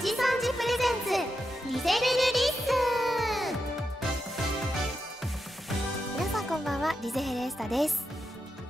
にじさんじ presents リゼるる Listen。皆さんこんばんはリゼ・ヘルエスタです。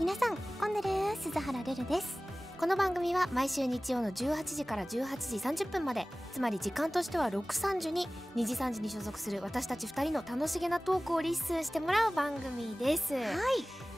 皆さんこんるる鈴原るるです。この番組は毎週日曜の18時から18時30分までつまり時間としては6時ににじさんじに所属する私たち2人の楽しげなトークを listen してもらう番組です。はい。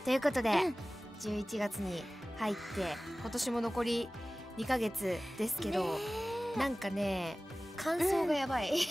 ということで、うん。11月に入って今年も残り2ヶ月ですけど、なんかね感想がやばい、ねさ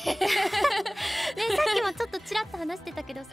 っきもちょっとちらっと話してたけどさ、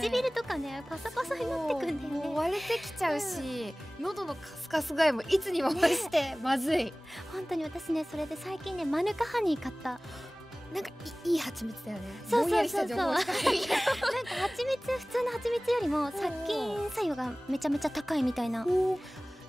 唇とかねパサパサになってくんだよもうね割れてきちゃうし、喉のカスカス具合もいつにも増してまずい、本当に私ねそれで最近ねマヌカハニー買った。なんかいいい蜂蜜だよね。そうそうそうそう。ぼん か蜂蜜普通の蜂蜜よりも殺菌作用がめちゃめちゃ高いみたいな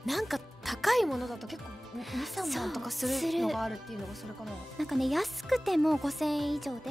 なんか高いものだと結構23万とかするるのがあるっていうのがそれかななんかね安くても5000円以上で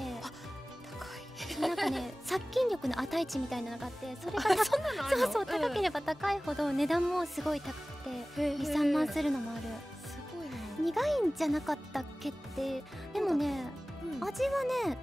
高なんかね殺菌力の値値みたいなのがあってそれがそそうそう高ければ高いほど値段もすごい高くて23万するのもある。すごいな。苦いんじゃなかったっけって。でもねうん。味はね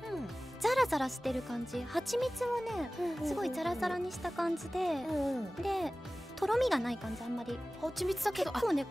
ザラザラしてる感じ。蜂蜜はねうん。すごいザラザラにした感じでうんうん。でとろみがない感じあんまり。蜂蜜だけどあ結構ね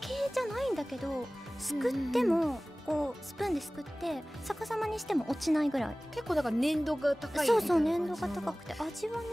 固形じゃないんだけどすくってもこうスプーンですくって逆さまにしても落ちないぐらい。結構だから粘度が高いそうそう粘度が高くて。味はね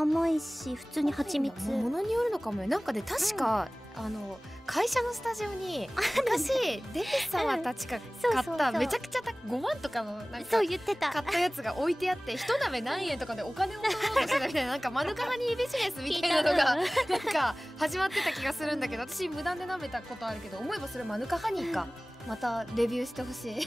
甘いし普通に蜂蜜。ものによるのかもねなんかね確か、あの会社のスタジオに昔デビス様たちが買った。めちゃくちゃ高い5万とかのなんかそう言ってた。買ったやつが置いてあって一鍋何円とかでお金を取ろうとしてたみたいな なんかマヌカハニービジネスみたいなのがなんか始まってた気がするんだけど私無断で舐めたことあるけど思えばそれマヌカハニーかまたレビューしてほしい。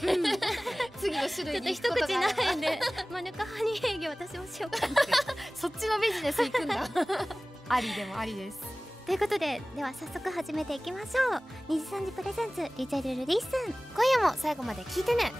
次の種ちょっと類に行一口ないんでマヌカハニー営業私もしようかな。そっちのビジネス行くんだ。ありでもありです。ということででは早速始めていきましょう。二次三次プレゼンツリゼルルリッスン今夜も最後まで聞いてね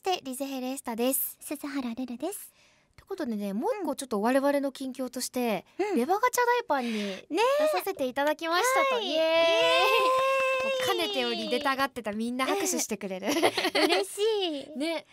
してリゼヘレスタです。鈴原ルルです。ということでねもう一個ちょっと我々の近況として、うん。レバガチャ大パンに出させていただきましたと、はい。イエーイ。かねてより出たがってたみんな拍手してくれる。嬉しい。ね。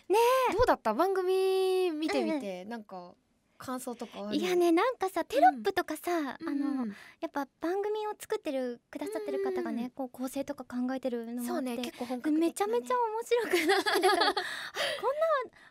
どうだった？番組見てみて、なんか感想とかいやねなんかさテロップとかさ、うん。あのやっぱ番組を作ってるくださってる方がね、うん。こう構成とか考えてるのもあって、ね結構本格ね。めちゃめちゃ面白くなってだから あこんな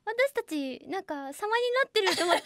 私たちなんか様になってると思って、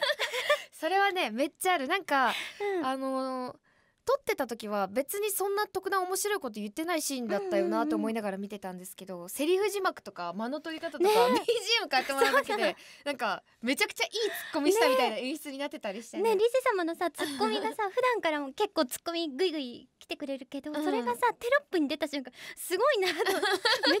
それはねめっちゃある。なんかうん。あのー撮ってた時は別にそんな特段面白いこと言ってないシーンだったよなと思いながら見てたんですけど、セリフ字幕とか間の取り方とか、ね。BGM 変えてもらうだけでなんかめちゃくちゃいいツッコミしたみたいな演出になってたりしてね。リゼ様のさツッコミがさ 普段からも結構ツッコミグイグイ来てくれるけど、うん。それがさテロップに出た瞬間すごいなと。めちゃめちゃ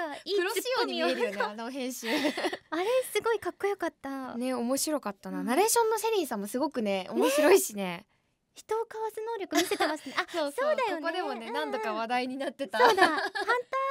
なんかいいツッコミをに見えるよねあの編集。あれすごいかっこよかった、ね面白かったな、うん。ナレーションのセリーさんもすごくね面白いしね人をかわす能力見せてますね。あそうそうだよね。ここでもね、うん何度か話題になってた。そうだ。ハンター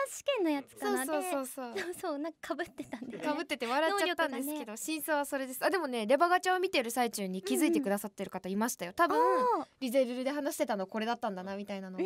試験のやつかな。そうそうでそうそう。そうそうなんか被ってたんだよねかぶってて笑っちゃったんですけど、真相はそれです。あでもねレバガチャを見てる最中に気づいてくださってる方いましたよ。多分あリゼルルで話してたのこれだったんだなみたいなのを、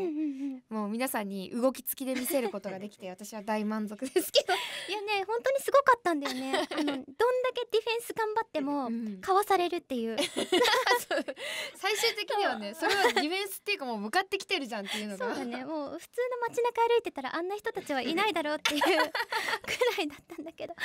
皆さんに動き付きで見せることができて 私は大満足ですけど、いやね本当にすごかったんだよね。あのどんだけディフェンス頑張ってもうん。かわされるっていう。最終的にはねそれはディフェンスっていうかもう向かってきてるじゃんっていうのが。そうだね。もう普通の街中歩いてたらあんな人たちはいないだろうっていうくらいだったんだけど。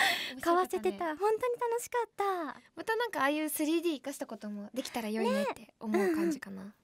かわせてた、ね本当に楽しかった。またなんかああいう 3D 生かしたこともできたら良いねって思う感じかな、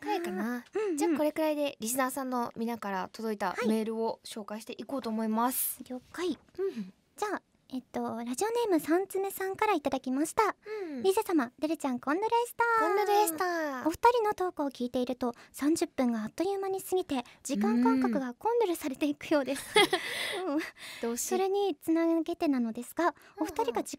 くらいかな、じゃあこれれくらいでリスナーさんの皆から届いたはい。メールを紹介していこうと思います、了解。うん。じゃあえっとラジオネーム三つ目さんからいただきました。リゼ様デルちゃんコンドレスター。こんなでしただお二人のトークを聞いていると30分があっという間に過ぎて時間感覚がコントロールされていくようです、うん。それにつなげてなのですがお二うん。うん人が時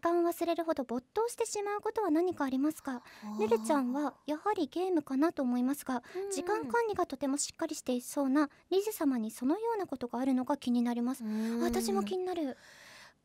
間を忘れるほど没頭してしまうことは何かありますか？ルルちゃんはやはりゲームかなと思いますが時間管理がとてもしっかりしていそうなリゼ様にそのようなことがあるのか気になります。うん。私も気になる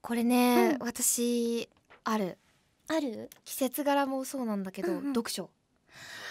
これね、うん。私ある。ある？季節柄もそうなんだけど、うんうん。読書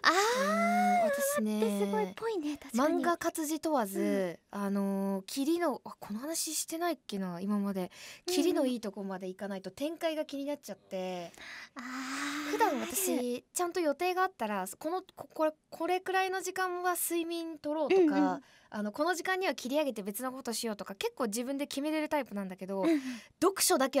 あうん私ねすごいっぽいね確かに。漫画活字問わず、あのー霧のあこの話してないっけな今まで。霧のいいとこまで行かないと展開が気になっちゃって、あー普段私ちゃんと予定があったらこのここれこれくらいの時間は睡眠取ろうとか、うんうん。あのこの時間には切り上げて別のことしようとか結構自分で決めれるタイプなんだけど、うんうん。読書だけ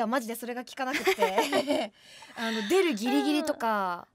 はマジでそれが効かなくて。あの出るギリギリとか、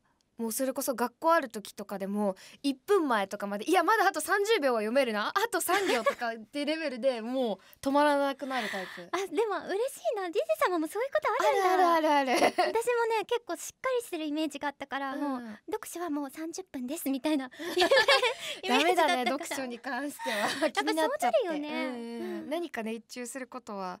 もうそれこそ学校ある時とかでも1分前とかまでいやまだあと30秒は読めるな。あと3秒とかってレベルでもう止まらなくなるタイプ。あでも嬉しいな。ディゼ様もそういうことあるんだ。あるあるある。私もね結構しっかりしてるイメージがあったから、もううん読書はもう30分ですみたいな。ダメだね読書に関しては。気になっちゃって。そうなるよねうん。うんうん。何か熱中することは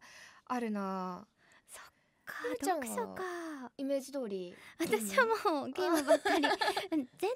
あるな読書か。イメージ通り。私はもうゲームばっかり。うん。全体的に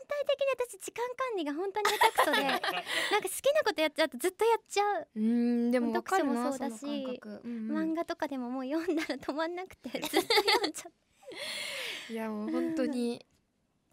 私時間管理が本当に下手くそで なんか好きなことやっちゃうとずっとやっちゃう、うんでも読書もそうだしうんうん。漫画とかでももう読んだら止まんなくて ずっと読んじゃう。いやもう本当に。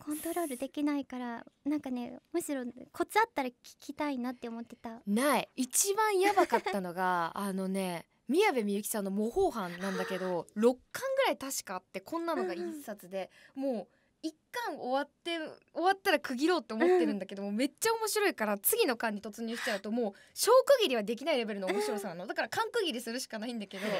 コントロールできないからなんかねむしろコツあったら聞きたいなって思ってた。ない。一番やばかったのがあのね宮部みゆきさんの模倣犯なんだけど 6巻ぐらい確かあってこんなのが一冊で、もう一巻終わって終わったら区切ろうって思ってるんだけども、めっちゃ面白いから次の巻に突入しちゃうともう小区切りはできないレベルの面白さなの。だから巻区切りするしかないんだけど でも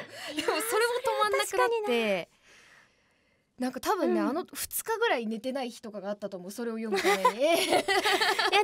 それも止まんなくなって。なんか多分ね、うん。あの2日ぐらい寝てない日とかがあったと思うそれを読むために。いや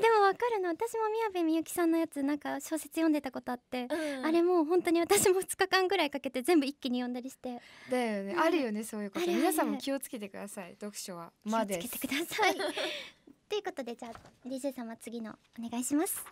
でもわかるの私も宮部みゆきさんのやつなんか小説読んでたことあって、あれもう本当に私も2日間ぐらいかけて全部一気に読んだりして。だよね、うん。あるよねそういうこと。皆さんも気をつけてください読書は。まあ気をつけてください。ということでじゃあリゼ様次のお願いします。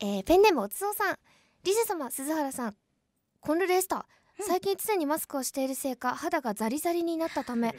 えーペンネームおつぞうさん。リゼ様鈴原さん。コンルレースター。うん最近常にマスクをしているせいか肌がザリザリになったためあ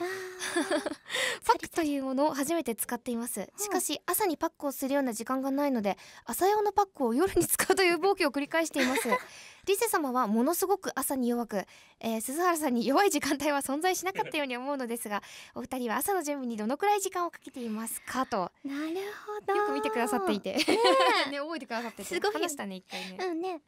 パックというものを初めて使っています。しかし朝にパックをするような時間がないので朝用のパックを夜に使うという暴挙を繰り返しています。リゼ様はものすごく朝に弱く、えー鈴原さんに弱い時間帯は存在しなかったように思うのですがお二人は朝の準備にどのくらい時間をかけていますかとーなるほど。よく見てくださっていて。ね 覚えてくださってて。すごい。話したね一回ね。うんね。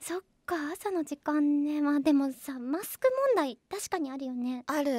そっか朝の時間ねまあでもさマスク問題確かにあるよね。ある。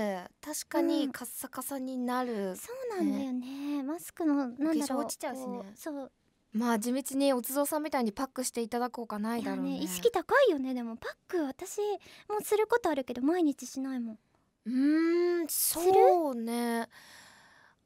確かうん。にカッサカサになる、そうなんだよね。マスクのなんだろう落ちちゃうしね。こそう。まあ地道におつぞうさんみたいにパックしていただこうかないだろうね。ね意識高いよね。でもパック私もすることあるけど毎日しないもん。うーんそうね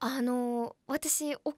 あの私お化粧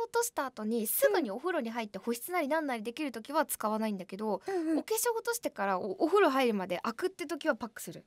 を落とした後にすぐにお風呂に入って保湿なりなんなりできる時は使わないんだけど、うんお化粧落としてからおお風呂入るまで開くって時はパックする。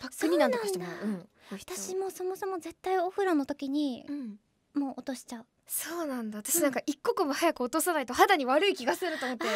パックになんとかしてもらう。そうなん私もそもそも絶対お風呂の時にうん。もう落としちゃうそうなんだ。私うん。なんか一刻も早く落とさないと肌に悪い気がすると思ってもう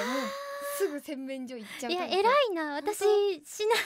すぐ洗面所行っちゃういや偉いな。私しない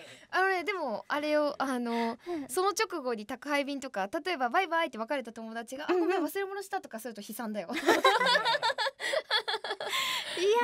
あのねでもあれをあのうん。その直後に宅配便とか例えばバイバイって別れた友達が「あうんうん。ごめん忘れ物した」とかすると悲惨だよ。も うい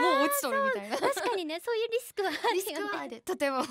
や落ちとるみたいな。確かにねそういうリスクはあるよね。リスクはある。とても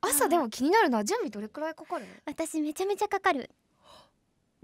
朝でも気になるのは準備どれくらいかかる？私めちゃめちゃかかる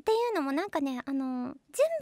っていうのもなんかねあの準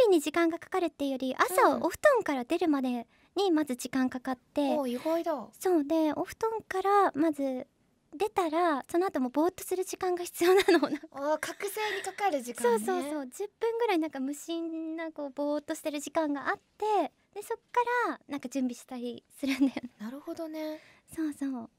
備に時間がかかるっていうより朝うん。お布団から出るまでにまず時間かかって、お意外だ。そうでお布団からまず出たらその後もぼーっとする時間が必要なの。あ覚醒にかかる時間ね。そうそうそう。10分ぐらいなんか無心なこうぼーっとしてる時間があってでそっからなんか準備したりするんだよね。なるほどね。そうそう。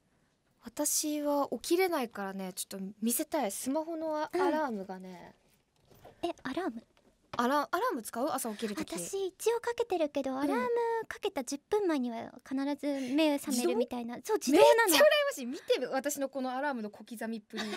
私は起きれないからねちょっと見せたい。スマホのアラームがね、えアラーム？アラアラーム使う？朝起きるとき私一応かけてるけどアラームかけた10分前には必ず目覚めるみたいな。そう自めっちゃ羨動なの5ましい。見て私のこのアラームの小刻みっぷり分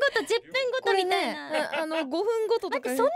ごと10分ごとみたいな、ああの5分ごととか。待って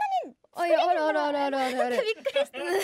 あるあるあるあるあるびっくりした多分同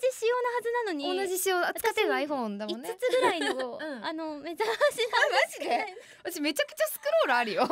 じ仕様なはずなのに。同じ仕様使ってる iPhone だもんね。5つぐらいの、うん。あの目覚ましなんマジで？私めちゃくちゃスクロールあるよ、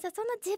さその10分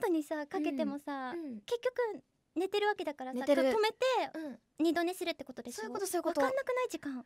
ごとにさかけてもさ、うん。結局寝てるわけだからさ寝てる。止めてうん、二度寝するってことでしょ？そういうことそういうこと。わかんなくない時間？は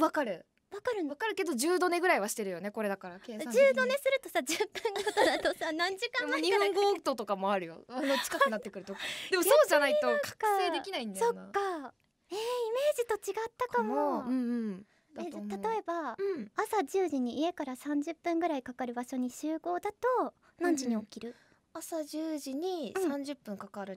わかる。わかるの？わかるけど10度寝ぐらいはしてるよねこれだから計算的に。10度寝するとさ10分ごとだとさ 何時間2前から分ごととかもあるよ。あの近くなってくると。でもそうじゃないと覚醒できないんだそっよなかえー、イメージと違ったかも。うんうん例えばうん。朝10時に家から30分ぐらいかかる場所に集合だと何時に起きる、朝10時にうん。30分かかるっ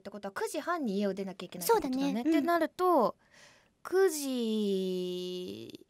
てことは9時半に家を出なきゃいけないってことだね。そうだね。うん。ってなると9時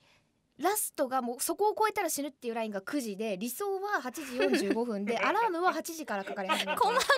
ラストがもうそこを超えたら死ぬっていうラインが9時で理想は8時45分で アラームは8時からかかり始める細か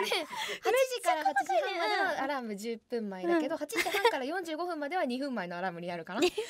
で8時から8時半までラーム10分前だけど、8時半から45分までは2分前のアラームになるかな。いやそれも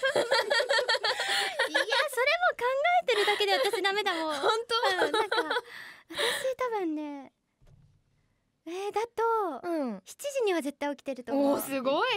考えてるだけで私ダメだもん。本当、うん、なんか私多分ねえー、だとうん。7時には絶対起きてると思う。おーすごい。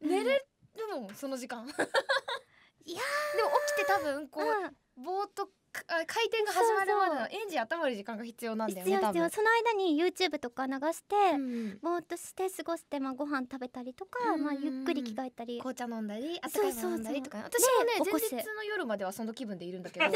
寝れるもんその時間。いやでも起きて多分こう、うん。ぼーっと 回転が始まるまでのエンジン温まる時間が必要なんだよね必要その間に YouTube とか流して、うんぼーっとして過ごして、まあ、ご飯食べたりとか、うんまあ、ゆっくり着替えたり。紅茶飲んだり温かいもの飲んだりとかそう私もね前日の夜まではその気分でいるんだけど。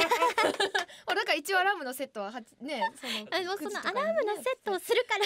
あだから一応アラームのセットはねその あの9時そのアラームのセットをするから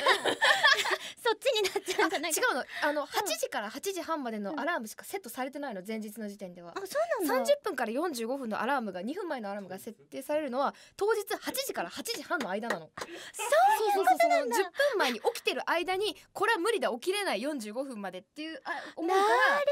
そっちになっちゃうんじゃない違うの。あの8時から8時半までのアラームしかセットされてないの前日の時点では。あそうなんだ。30分から45分のアラームが2分前のアラームが設定されるのは当日8時から8時半の間なの。そういうことなんだ10分前に起きてる間にこれは無理だ起きれない45分までっていうあ思うからなる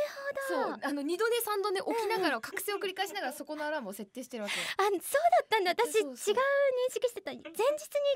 そうあの2度寝3度寝起きながら覚醒を繰り返しながらそこのアラームを設定してるわけあそうだったんだ。私そうそう違う認識してた。前日に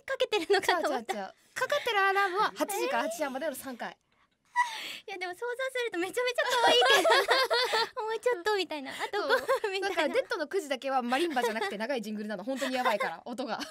かけてるのかと思った。かかってるアラームは8時から8時半までの3回。やでも想像するとめちゃめちゃ可愛いけど もうちょっとみたいな。あとそう5分の9時だけはマリンバじゃなくて長いジングルなの。本当にやばいから。音が。面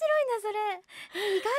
白いなそれ。え意外か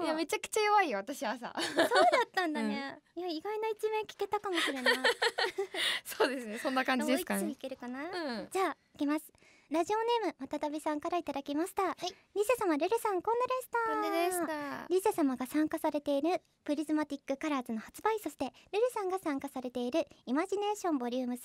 も。いやめちゃくちゃ弱いよ私朝。そうだったんだね、いや意外な一面聞けたかもしれない。そうですねそんな感じですかね。いけるかな、うん。じゃあいきますラジオネームまたたびさんからいただきました、はい、リゼ様るるさんこんなでした。こんででした。リゼ様が参加されている Prismatic Colors の発売そしてるるさんが参加されている Imagination vol. 3の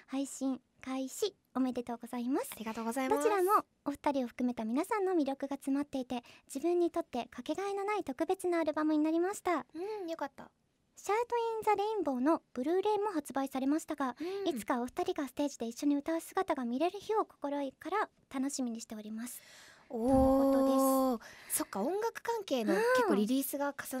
配信開始おめでとうございます。ありがとうございます。どちらもお二人を含めた皆さんの魅力が詰まっていて自分にとってかけがえのない特別なアルバムになりました。うんよかった SHOUT in the RAINBOW のブルーレイも発売されましたが、いつかお二人がステージで一緒に歌う姿が見れる日を心から楽しみにしております。おおそっか音楽関係のうん。結構リリースが重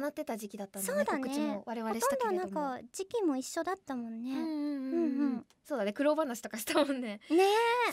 なってた時期だったんだねそうだね。告知も我々ほしたとんどけれどもなんか時期も一緒だったもんね、うんうんうんうん。ううん。んそうだね苦労話とかしたもんね。ね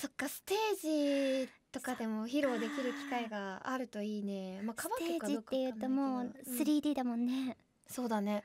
そっかステージとかでも披露できる機会があるといいね。まあカバステー曲かど。うかージっていうともうわかん。ないけどうん 3D だもんね、そうだね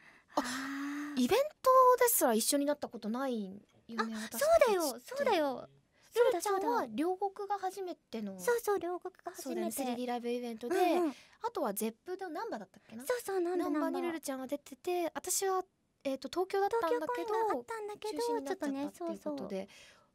イベントですら一緒になったことないよねあ私そうだよそうだよ。ルルちゃんは両国が初めてのそうそう両国がそうだよね初めて 3D ライブイベントで、うんうん。あとはゼップのナンバだったっけな？そうそうナンバなんだ。にルルちゃんが出てて私は、えー、と東京だったんだけど中止になっちゃったっとねっていううそそうことで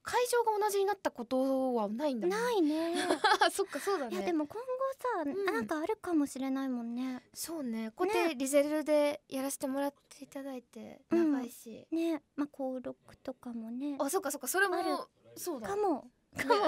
会場が同じになったことはないんだもんないね。そっかそうだね。いやでも今後さ、ん。なんかあるかもしれないもんね。そうね。こうやってリゼルでやらせてもらっていただいてうん。長いし、ね。まあ登録とかもね。あそっかそっか。それもあるそうだ。かも。かねも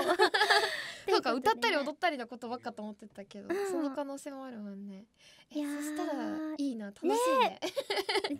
ったりのことばっかと思ってたけど、うんその可能性もあるもんねいやそしたらいいな楽しいね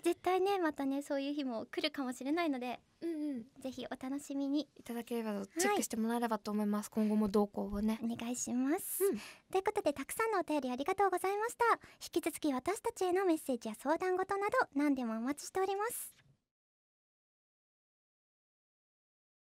絶対ねまたねそういう日も来るかもしれないのでうんうんぜひお楽しみにいただければチェックしてもらえればと思います、今後も動向をねお願いします、うんということでたくさんのお便りありがとうございました引き続き私たちへのメッセージや相談事など何でもお待ちしております